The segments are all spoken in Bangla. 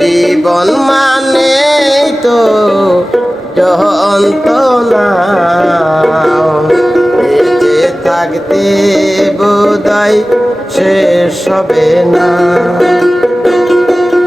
জীবন মানে তো যন্ত্রণা বেঁচে থাকতে বোধয় শেষ হবে না।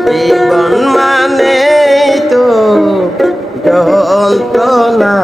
জীবন মানে তো যন্ত্রণা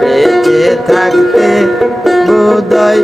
বেঁচে থাকতে বোধয়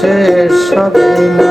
শেষ হবে না।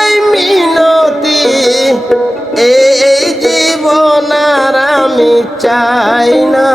এই মিনতি, এই জীবন আর আমি চাই না।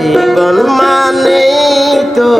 জীবন মানে তো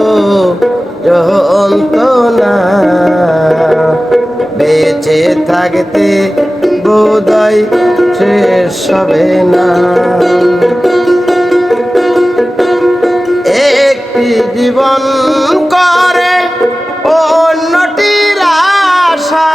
যন্ত্রণা। বেঁচে থাকতে বোধয় শেষ হবে না। একটি জীবন করে অন্যটির আশা,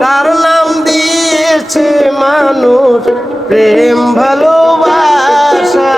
তার নাম দিয়েছে মানুষ প্রেম ভালোবাসা।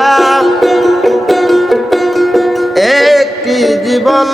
একটি জীবন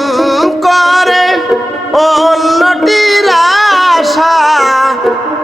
করে অন্যটির আশা,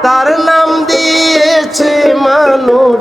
তার নাম দিয়েছে মানুষ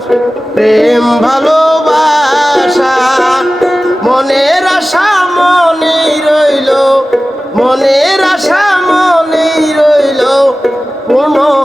প্রেম ভালোবাসা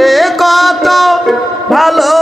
আসে কত ভালো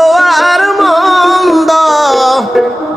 আর মন্দ।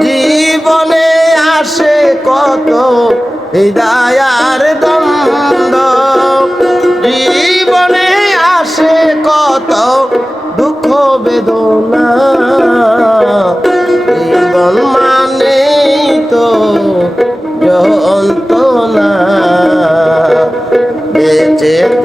জীবনে আসে কত হৃদয়ার দ্বন্দ্ব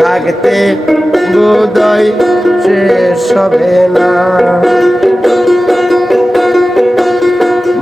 থাকতে বোধয় শেষ হবে না।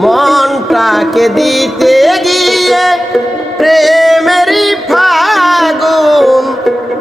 মনটাকে দিতে গিয়ে প্রেমেরই ফাগুন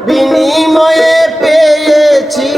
বিনিময়ে পেয়েছি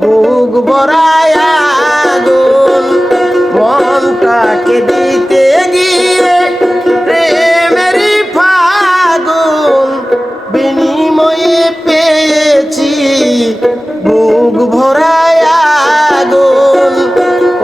বুক ভরায়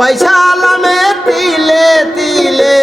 পয়সা লামে তিলে তিলে।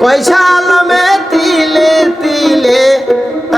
পয়সা লামে তিলে তিলে।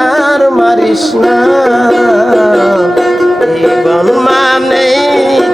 আর মারিস না। জীবন মানে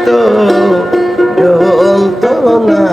তো যন্ত্রণা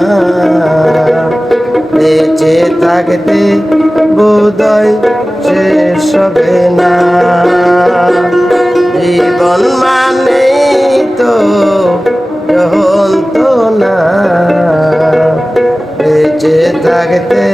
বেঁচে থাকতে বোধয় শেষ হবে না। জীবন মানে থাকতে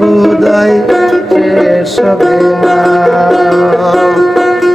বোধয় শেষ হবে না।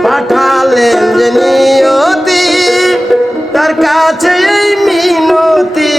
পাঠালেন যে নিয়তি, তার কাছে এই মিনতি।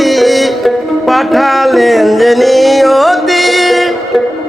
পাঠালেন যে নিয়তি,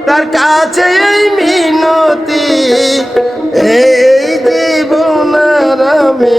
তার কাছে এই মিনতি। এই জীবন আমি